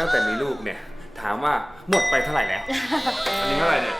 ตั้งแต่มีลูกเนี่ย ถามว่าหมดไปเท่าไหร่แล้ว อันนี้เท่าไหร่เนี่ย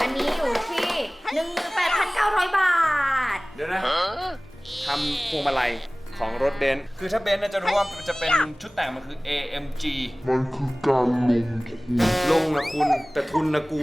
อันนี้อยู่ที่18,900บาท เดี๋ยวนะทำพวงมาลัยของรถเบนซ์คือถ้าเบนซ์น่าจะรู้ว่าจะเป็นชุดแต่งมันคือ AMG มันคือการลงทุนลงนะคุณแต่ทุนนะกู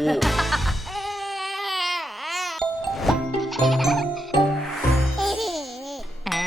อ่า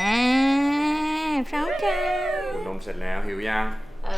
พร้อมกัน นมเสร็จแล้วหิวยังเอ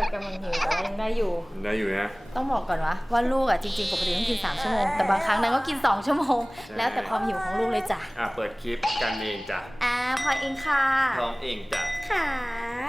อกำลังหิวแต่ว่ายังได้อยู่ ได้อยู่นะ ต้องบอกก่อนว่าว่าลูกอะจริงๆ ปกติต้องกิน 3 ชั่วโมง แต่บางครั้งนางก็กิน 2 ชั่วโมง ใช่ แล้วแต่ความหิวของลูกเลยจ้ะอะเปิดคลิปกันเองจ้ะอ่าพลอยเองค่ะพร้อมเองจ้ะครั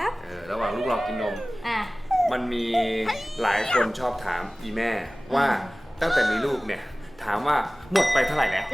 บเออระหว่างลูกเรากินนม อะ มันมีหลายคนชอบถามอีแม่ว่าตั้งแต่มีลูกเนี่ย ถามว่าหมดไปเท่าไหร่แล้ว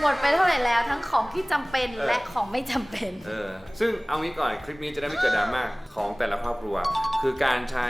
หมดไปเท่าไหร่แล้วทั้งของที่จำเป็นเออ และของไม่จำเป็น เออซึ่งเอางี้ก่อนคลิปนี้จะได้ไม่เกิดดราม่าของแต่ละครอบครัว คือการใช้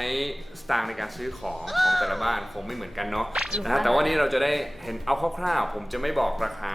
สตางค์ในการซื้อของของแต่ละบ้านคงไม่เหมือนกันเนาะหรือนะฮะว่าแต่วันนี้เราจะได้เห็นเอาคร่าวๆผมจะไม่บอกราคา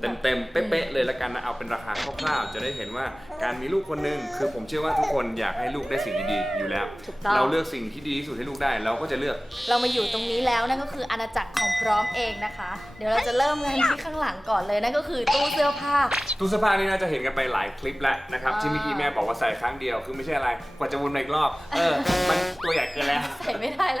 เต็มๆเป๊ะๆเลยละกันนะเอาเป็นราคาคร่าวๆจะได้เห็นว่าการมีลูกคนหนึงคือผมเชื่อว่าทุกคนอยากให้ลูกได้สิ่งดีๆอยู่แล้ว ถูกต้อง เราเลือกสิ่งที่ดีที่สุดให้ลูกได้เราก็จะเลือก เรามาอยู่ตรงนี้แล้วนั่นก็คืออาณาจักรของพร้อมเองนะคะ เดี๋ยวเราจะเริ่มกันที่ข้างหลังก่อนเลยนั่นก็คือตู้เสื้อผ้า ตู้เสื้อผ้านี่น่าจะเห็นกันไปหลายคลิปแล้วนะครับอ่า ที่เมื่อกี้แม่บอกว่าใส่ครั้งเดียวคือไม่ใช่อะไรกว่าจะวนมาอีกรอบเออมันตัวใหญ่เกินแล้ว ใส่ไม่ได้แ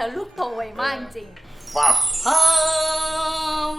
ล้วลูกโตไวมากจริง ปับๆพร้อม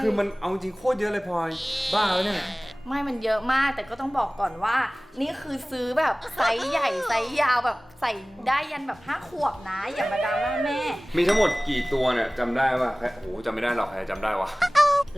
คือมันเอาจริงโคตรเยอะเลยพลอย บ้าแล้วเนี่ย ไม่มันเยอะมากแต่ก็ต้องบอกก่อนว่า นี่คือซื้อแบบไซส์ใหญ่ไซส์ยาวแบบใส่ได้ยันแบบห้าขวบนะ อย่ามาดราม่าแม่ มีทั้งหมดกี่ตัวเนี่ยจำได้ว่าใครโอ้โหจำไม่ได้หรอกใครจะจำได้วะ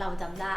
เราจำได้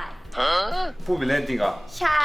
พูดไปเล่นจริงเหรอ ใช่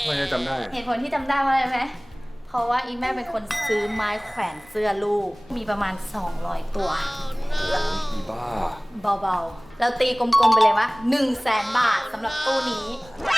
ทำไมจะจำได้ เหตุผลที่จำได้เพราะอะไรไหมเพ ราะว่าอีแม่เป็นคนซื้อไม้แขวนเสื้อลูก มีประมาณ 200 ตัว อีบ้า เบาๆ แล้วตีกลมๆไปเลยว่า1 0 0 0 0แสนบาทสำหรับตู้นี้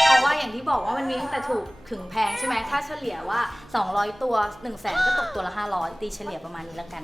เพราะว่าอย่างที่บอกว่ามันมีตั้งแต่ถูกถึงแพงใช่ไหม ถ้าเฉลี่ยว่า 200 ตัว 1 0 0 0 0แสนก็ตกตัวละ 500 ตีเฉลี่ยประมาณนี้แล้วกัน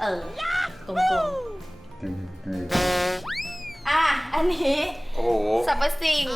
เออกลมๆ อะ อันนี้โอ้โห สรรพสิ่ง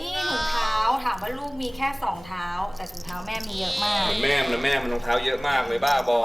นี่ถุงเท้า ถามว่าลูกมีแค่2เท้า แต่ถุงเท้าแม่มีเยอะมากเหมือนแม่มันเลยแม่มันรองเท้าเยอะมากเลยบ้าบอ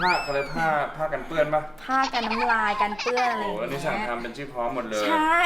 ผ้าอะไรผ้าผ้ากันเปื้อนปะผ้ากันน้ำลายกันเปื้อนอะไรโอ้อโหย่างอันนี้เงี้สั่งยทำเป็นชื่อพร้อมหมดเลย ใช่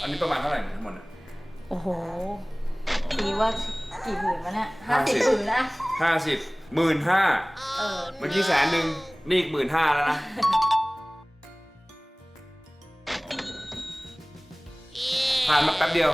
อันนี้ประมาณเท่าไหร่เนี่ยทั้งหมดเนี่ย โอ้โหตีว่ากี่ผืนวะเนี่ยห้าสิบ50 ผืนนะห้าสิบหมื่นห้าเออ เมื่อกี้แสนหนึ่งนี่อีกหมื่นห้าแล้วนะ ผ่านมาแป๊บเดียว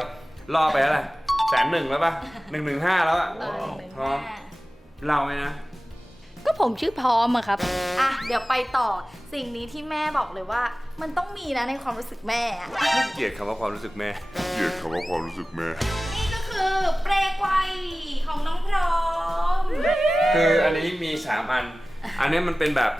รอไปแล้วแหละ แสนหนึ่งแล้วปะหนึ่งหนึ่งห้าแล้วอะเออหนึ่งพร้อมห้าเราไหมนะ ก็ผมชื่อพร้อมอะครับ อะ เดี๋ยวไปต่อสิ่งนี้ที่แม่บอกเลยว่า มันต้องมีนะในความรู้สึกแม่อะเกลียดคำว่าความรู้สึกแม่ เกลียดคำว่าความรู้สึกแม่ นี่ก็คือเปรกไวของน้องพร้อม คืออันนี้มี 3 อัน อันนี้มันเป็นแบบ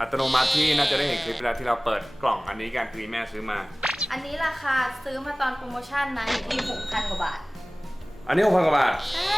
อัตโนมัติที่น่าจะได้เห็นคลิปไปแล้วที่เราเปิดกล่องอันนี้กันคือแม่ซื้อมา อันนี้ราคาซื้อมาตอนโปรโมชั่นนะอยู่ที่6,000กว่าบาท อันนี้หกพันกว่าบาท ใช่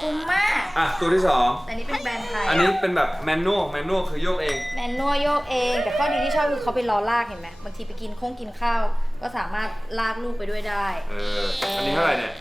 คุ้มมาก อะ ตัวที่แต่อันนี้เป็นแบรนด์ไทย2อันนี้เป็นแบบแมนนวลแมนนวลคือโยกเอง แมนนวลโยกเอง แต่ข้อดีที่ชอบคือเขาเป็นล้อลากเห็นไหมบางทีไปกินข้งกินข้าว ก็สามารถลากลูกไปด้วยได้ เออ อันนี้เท่าไหร่เนี่ย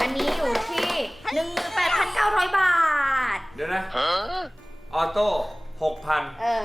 อันนี้อยู่ที่18,900บาท เดี๋ยวนะ ออโต้หกพันเออ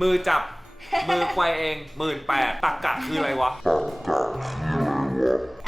มือจับ มือไกวเองหมื่นแปดตักกะคืออะไรวะ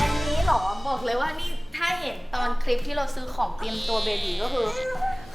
อันนี้เหรอบอกเลยว่านี่ถ้าเห็นตอนคลิปที่เราซื้อของเตรียมตัวเบบีก็คือ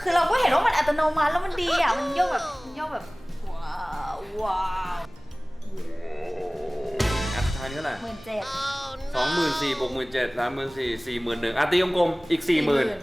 คือเราก็เห็นว่ามันอัตโนมัติแล้วมันดีอะ มันโยกแบบมันโยกแบบว้าวว้าวอะทางนี้เท่าไหร่หมื่นเจ็ดสองหมื่นสี่บวกหมื่นเจ็ดสามหมื่นสี่สี่หมื่นหนึ่งอะตีกลมๆอีกสี่หมื่นนี่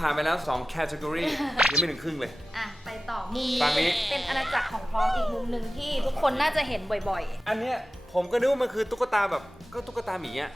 ผ่านไปแล้ว2 category ยังไม่ถึงครึ่งเลย อะ ไปต่อมุมฝั่งนี้ เป็นอาณาจักรของพร้อมอีกมุมหนึ่งที่ทุกคนน่าจะเห็นบ่อยอันเนี้ยผมก็นึกว่ามันคือตุ๊กตาแบบก็ตุ๊กตาหมีอะ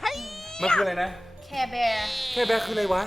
มันคืออะไรนะ ๆ แคร์แบร์แค่แบกคืออะไรวะ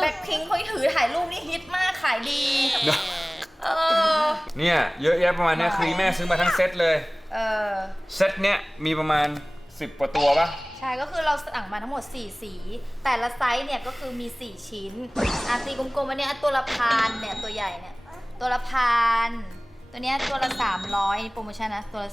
แบ็คพิงค์เขาถือถ่ายรูปนี่ฮิตมากขายดี เออ เนี่ย เยอะแยะประมาณเนี้ยคือแม่ซื้อมาทั้งเซตเลย เออ เซตเนี้ยมีประมาณ 10 กว่าตัวปะใช่ก็คือเราสั่งมาทั้งหมด 4 สี แต่ละไซส์เนี่ยก็คือมี 4 ชิ้นอาตีกลมๆอันเนี้ยตัวละพันเนี่ยตัวใหญ่เนี่ยตัวละพันตัวเนี้ยตัวละ300นี่โปรโมชั่นนะตัวละ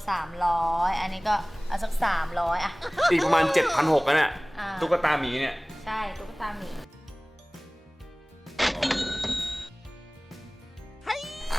300 อันนี้ก็เอาสัก 300อะ อีกประมาณ 7,600กันน่ะอ่า ตุ๊กตาหมีเนี่ย ใช่ตุ๊กตาหมี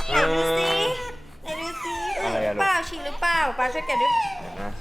เอไหนดูอสิไหนดูสิอะไรอะลูก เปล่าฉี่หรือเปล่าปลาช่วยแกะด้วยนะ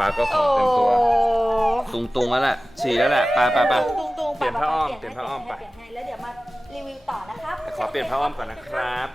ปลาก็ของเต็มตัว ตุงตุงๆแล้วแหละฉี่แล้วแหละไปไปไป ตุงตุงๆเปลี่ยนผ้าอ้อมปเปลี่ยนผ้าอ้อมไป เปลี่ยนให้แล้วเดี๋ยวมารีวิวต่อนะครับ ขอเปลี่ยนผ้าอ้อมก่อนนะครับ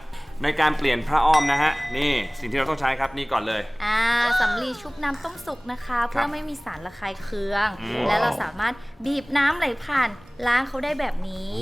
ในการเปลี่ยนผ้าอ้อมนะฮะนี่สิ่งที่เราต้องใช้ครับนี่ก่อนเลย อ่าสำลีชุบน้ำต้มสุกนะคะ เพื่อไม่มีสารระคายเคือง อืม และเราสามารถบีบน้ำไหลผ่านล้างเขาได้แบบนี้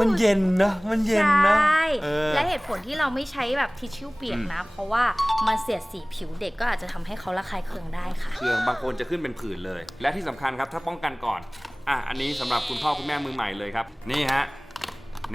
มันเย็นนะ มันเย็นนะใช่ เออ และเหตุผลที่เราไม่ใช้แบบทิชชู่เปียกนะ เพราะว่ามันเสียดสีผิวเด็กก็อาจจะทำให้เขาระคายเคืองได้ค่ะ เครื่องบางคนจะขึ้นเป็นผื่นเลย และที่สำคัญครับถ้าป้องกันก่อน อะอันนี้สำหรับคุณพ่อคุณแม่มือใหม่เลยครับ นี่ฮะ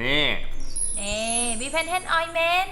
นี่ เอ๊บีเพนเทนออยเมน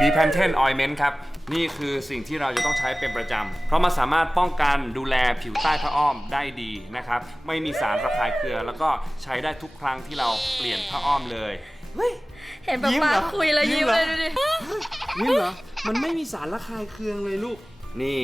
b p a n t e n Ointment ครับ นี่คือสิ่งที่เราจะต้องใช้เป็นประจำ เพราะมันสามารถป้องกันดูแลผิวใต้ผ้าอ้อมได้ดีนะครับ ไม่มีสารระคายเคืองแล้วก็ใช้ได้ทุกครั้งที่เราเปลี่ยนผ้าอ้อมเลยเห็นป๊ายิ้มป๊าเหรอคุยแล้วยิ้ยิ้มมเหรอ เลยดูดิ นี่เหรอ มันไม่มีสารระคายเคืองเลยลูก นี่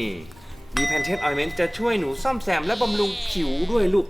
b p a n t e n Ointment จะช่วยหนูซ่อมแซมและบำรุงผิวด้วยลูก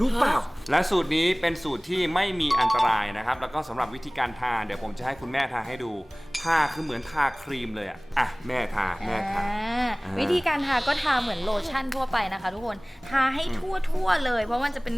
รู้เปล่า และสูตรนี้เป็นสูตรที่ไม่มีอันตรายนะครับ แล้วก็สำหรับวิธีการทาเดี๋ยวผมจะให้คุณแม่ทาให้ดู ทาคือเหมือนทาครีมเลยอะอะแม่ทาแม่ทา อ่าอ่าวิธีการทาก็ทาเหมือนโลชั่นทั่วไปนะคะ ทุกคนทาให้ทั่วๆเลย เพราะมันจะเป็น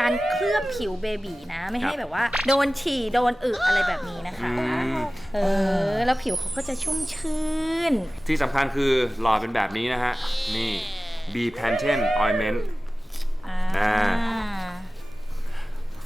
การเคลือบผิวเบบีนะ ไม่ให้แบบว่า โดนฉี่โดนอึอะไรแบบนี้นะคะ อืม เออ แล้วผิวเขาก็จะชุ่มชื่น ที่สำคัญคือหล่อเป็นแบบนี้นะฮะ นี่ B Pantene Ointment อ่า อ่า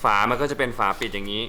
ฝามันก็จะเป็นฝาปิดอย่างนี้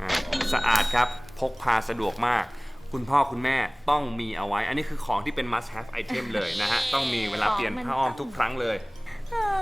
อ่าสะอาดครับพกพาสะดวกมาก คุณพ่อคุณแม่ต้องมีเอาไว้ อันนี้คือของที่เป็น must have item เลยนะฮะ ต้องมีเวลาเปลี่ยนผ้าอ้อมทุกครั้งเลย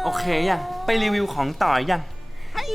โอเคยังไปรีวิวของต่อยัง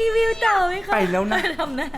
รีวิวต่อไหมคะไปแล้วนะทำหน้า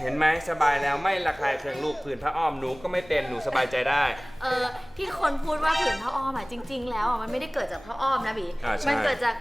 เห็นไหมสบายแล้วไม่ระคายเคืองลูกผืนผ้าอ้อมหนูก็ไม่เป็นหนูสบายใจได้ เออที่คนพูดว่าผื่นผ้าอ้อมอะจริง ๆ แล้วอะมันไม่ได้เกิดจากผ้าอ้อมนะบีอ่าใช่มันเกิดจาก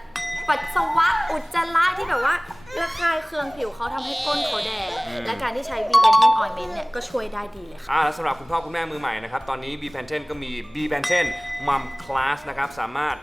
ปัสสาวะอุจจาระที่แบบว่าระคายเคืองผิวเขาทำให้ก้นเขาแดงและการที่ใช้บีเบนเทนออยเมนต์เนี่ยก็ช่วยได้ดีเลยค่ะ อ่าแล้วสำหรับคุณพ่อคุณแม่มือใหม่นะครับ ตอนนี้ B Pantene ก็มี B Pantene Mom Class นะครับ สามารถ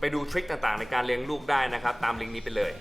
ไปดูทริคต่างๆ ในการเลี้ยงลูกได้นะครับ ตามลิงก์นี้ไปเลย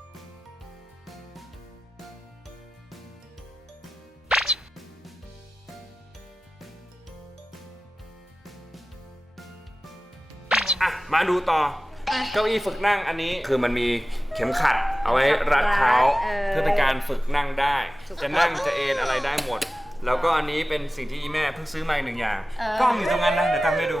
อะ มาดูต่ออะ เก้าอี้ฝึกนั่งอันนี้คือมันมีเข็มขัดเอาไว้รัดเท้าเออเพื่อเป็นการฝึกนั่งได้ ถูกจะนั่งจะเอนอะไรได้หมด แล้วก็อันนี้เป็นสิ่งที่อีแม่เพิ่งซื้อมาอีกหนึ่งอย่างเออ กล้องอยู่ตรงนั้นนะเดี๋ยวทำให้ดู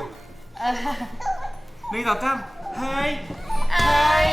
เออนี่ต่อจ้ำเฮ้ย เอ้ย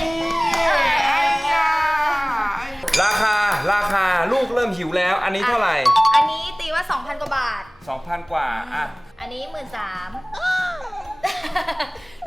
ราคาราคาลูกเริ่มหิวแล้ว อันนี้เท่าไหร่ อันนี้ตีว่า 2,000 กว่าบาท 2,000 กว่าอะอันนี้หมื่นสาม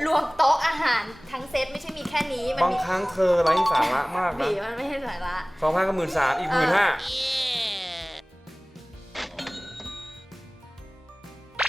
รวมโต๊ะอาหารทั้งเซตไม่ใช่มีแค่นี้ มันบางมีครั้งเธอไร้สาระมากบีนะมันไม่ใช่สาระ สองพันกับหมื่นสามอีกหมื่นห้า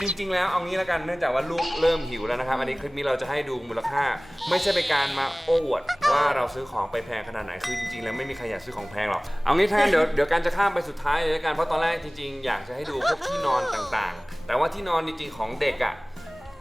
จริงๆ แล้วเอางี้แล้วกันเนื่องจากว่าลูกเริ่มหิวแล้วนะครับ อันนี้คลิปนี้เราจะให้ดูมูลค่า ไม่ใช่เป็นการมาโอ้อวดว่าเราซื้อของไปแพงขนาดไหนคือจริงๆ แล้วไม่มีใครอยากซื้อของแพงหรอกเอางี้ถ้างั้นเดี๋ยวเดี๋ยวการจะข้ามไปสุดท้ายเลยแล้วกันเพราะตอนแรกจริงๆ อยากจะให้ดูพวกที่นอนต่างๆ แต่ว่าที่นอนจริงๆของเด็กอะ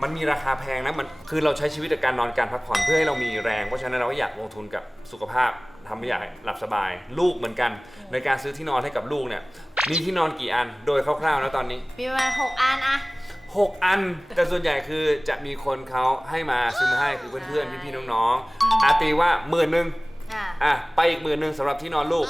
มันมีราคาแพงนะมันคือเราใช้ชีวิตกับการนอนการพักผ่อนเพื่อให้เรามีแรง เพราะฉะนั้นเราก็อยากลงทุนกับสุขภาพทำให้อยากให้หลับสบาย ลูกเหมือนกัน ในการซื้อที่นอนให้กับลูกเนี่ยมีที่นอนกี่อันโดยคร่าวๆนะตอนนี้ มีประมาณ6อันอะ 6 อัน แต่ส่วนใหญ่คือจะมีคนเขาให้มาซื้อมาให้คือเพื่อนๆ พี่ๆ น้องๆอาตีว่าหมื่นหนึ่งอะ อะไปอีกหมื่นหนึ่งสำหรับที่นอนลูก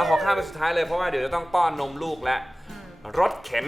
แล้วขอข้ามไปสุดท้ายเลยเพราะว่าเดี๋ยวจะต้องป้อนนมลูกและอืมรถเข็น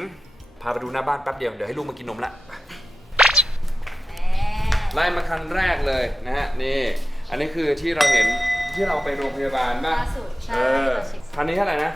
พาไปดูหน้าบ้านแป๊บเดียวเดี๋ยวให้ลูกมากินนมละแหมไล่มาคันแรกเลยนะฮะนี่ อันนี้คือที่เราเห็นที่เราไปโรงพยาบาลบ้างล่าสุดใช่เออล่าสุดคันนี้เท่าไหร่นะ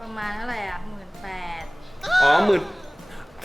ประมาณเท่าไหร่อะหมื่นแปดอ๋อหมื่น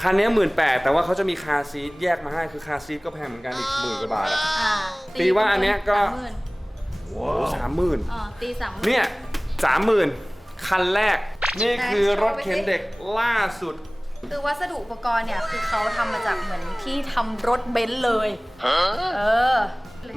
คันนี้หมื่นแปดแต่ว่าเขาจะมีคาร์ซีทแยกมาให้คือคาร์ซีทก็แพงเหมือนกันอีกหมื่นกว่าบาทอะอ่าตีว่าอันเนี้ยก็ สามหมื่นโอ้สามหมื่น อ๋อตีสามหมื่นเนี่ย สามหมื่นคันแรก นี่คือรถเข็นเด็กล่าสุด คือวัสดุอุปกรณ์เนี่ยคือเขาทำมาจากเหมือนที่ทำรถเบนซ์เลย เออ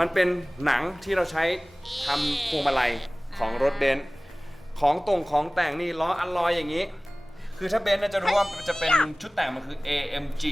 มันเป็นหนังที่เราใช้ทำพวงมาลัยของรถเบนซ์ของตรงของแต่งนี่ล้ออัลลอยอย่างนี้ คือถ้าเบนซ์น่าจะรู้ว่าจะเป็นชุดแต่งมันคือ AMG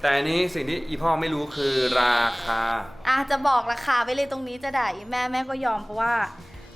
แต่อันนี้สิ่งที่อีพ่อไม่รู้คือราคา อะจะบอกราคาไปเลยตรงนี้จะด่าอีแม่แม่ก็ยอมเพราะว่า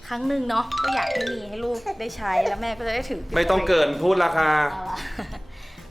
ครั้งหนึ่งเนาะก็อยากให้มีให้ลูกได้ใช้แล้วแม่ก็จะได้ถือไม่ต้องเกินพูดราคา เอาละ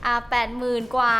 อะแปดหมื่นกว่า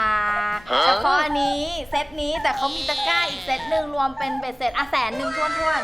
เฉพาะอันนี้เซตนี้แต่เขามีตะกร้าอีกเซตหนึ่งรวมเป็นเบ็ดเสร็จอะแสนหนึ่งทวนทวน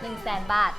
หนึ่งแสนบาท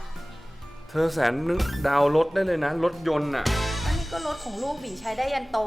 เธอแสนนึงดาวน์รถได้เลยนะ รถยนต์อะ อันนี้ก็รถของลูกบีใช้ได้ยันโต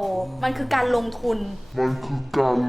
มันคือการลงทุน มันคือการลง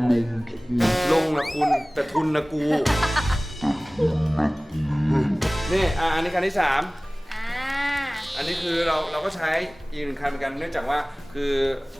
ทุนลงนะคุณแต่ทุนนะกูนี่ อะอันนี้คันที่สามอ่าอันนี้คือเราเราก็ใช้อีกหนึ่งคันเหมือนกันเนื่องจากว่าคือ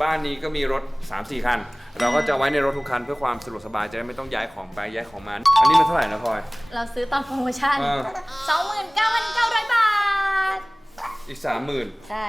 บ้านนี้ก็มีรถ 3-4 คัน เราก็จะไว้ในรถทุกคันเพื่อความสะดวกสบายจะได้ไม่ต้องย้ายของไปย้ายของมันอันนี้มันเท่าไหร่นะพลอย เราซื้อตอนโปรโมชั่น อ่า 29,900 บาท อีกสามหมื่นใช่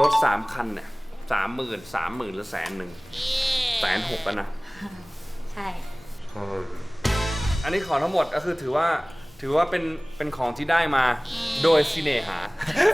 รถสามคันเนี่ยสามหมื่นสามหมื่นหรือแสนหนึ่งแสนหกกันนะใช่ใช่ อันนี้ของทั้งหมดก็คือถือว่า ถือว่าเป็นเป็นของที่ได้มาโดยซิเนหา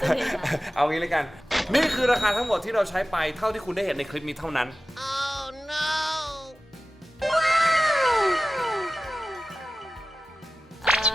ซิเนหา เอางี้เลยกัน นี่คือราคาทั้งหมดที่เราใช้ไปเท่าที่คุณได้เห็นในคลิปนี้เท่านั้น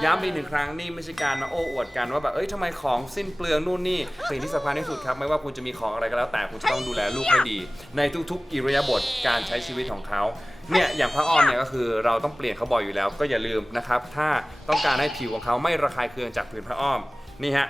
ย้ำอีกหนึ่งครั้งนี่ไม่ใช่การมาโอ้อวดกันว่าแบบเอ้ยทำไมของสิ้นเปลืองนู่นนี่สิ่งที่สำคัญที่สุดครับ ไม่ว่าคุณจะมีของอะไรก็แล้วแต่คุณจะต้องดูแลลูกให้ดี ในทุกๆอิริยาบถการใช้ชีวิตของเขา เนี่ยอย่างพระอ้อมเนี่ยก็คือเราต้องเปลี่ยนเขาบ่อยอยู่แล้ว ก็อย่าลืมนะครับ ถ้าต้องการให้ผิวของเขาไม่ระคายเคืองจากผืนพระอ้อมนี่ฮะ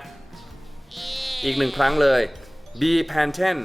อีกหนึ่งครั้งเลย B Pantene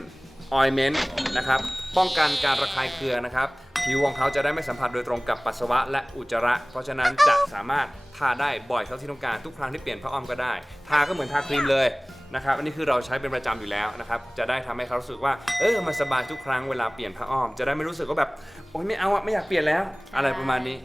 Ointment นะครับป้องกันการระคายเคืองนะครับ ผิวของเขาจะได้ไม่สัมผัสโดยตรงกับปัสสาวะและอุจจาระ เพราะฉะนั้นจะสามารถ ทาได้บ่อยเท่าที่ต้องการทุกครั้งที่เปลี่ยนผ้าอ้อมก็ได้ ทาก็เหมือนทาครีมเลยนะครับอันนี้คือเราใช้เป็นประจำอยู่แล้วนะครับจะได้ทำให้เขารู้สึกว่าเออมันสบายทุกครั้งเวลาเปลี่ยนผ้าอ้อม จะได้ไม่รู้สึกว่าแบบโอ๊ยไม่เอาอะไม่อยากเปลี่ยนแล้ว อะไรประมาณนี้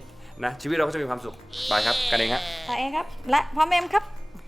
นะชีวิตเราก็จะมีความสุขบายครับกันเองฮะ ต่อเองครับ และพ่อเมมครับ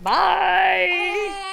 บาย